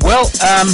Well, um,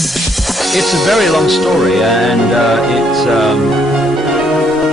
it's a very long story, and uh, it um,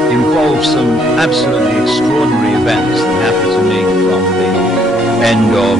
involves some absolutely extraordinary events that happened to me from the end of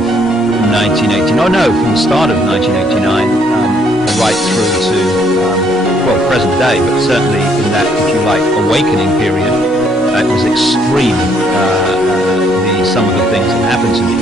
1989. Oh no, from the start of 1989, um, right through to um, well present day, but certainly in that, if you like, awakening period, uh, it was extreme. Uh, uh, the some of the things that happened to me.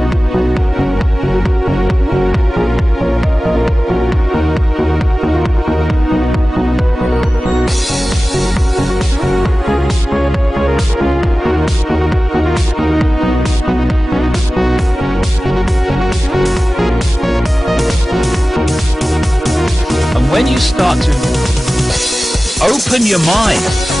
Open your mind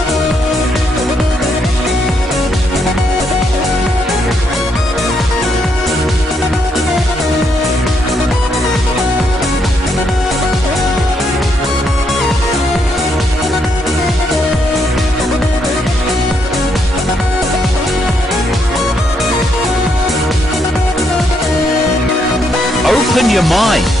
open your mind.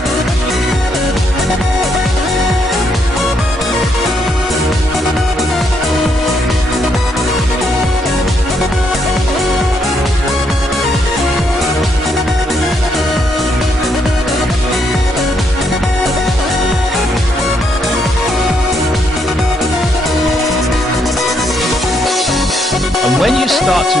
When you start to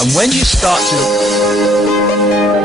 and when you start to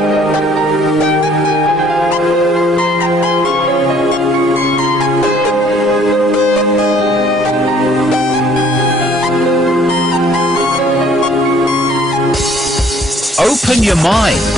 Open your mind.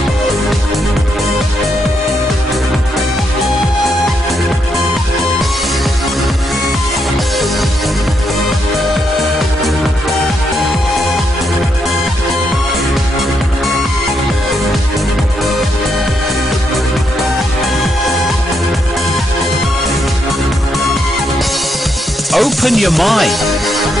Open your mind.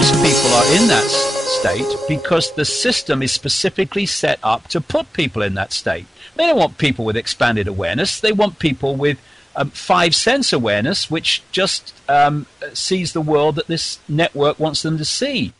Most people are in that state because the system is specifically set up to put people in that state. They don't want people with expanded awareness. They want people with um, five sense awareness, which just um, sees the world that this network wants them to see.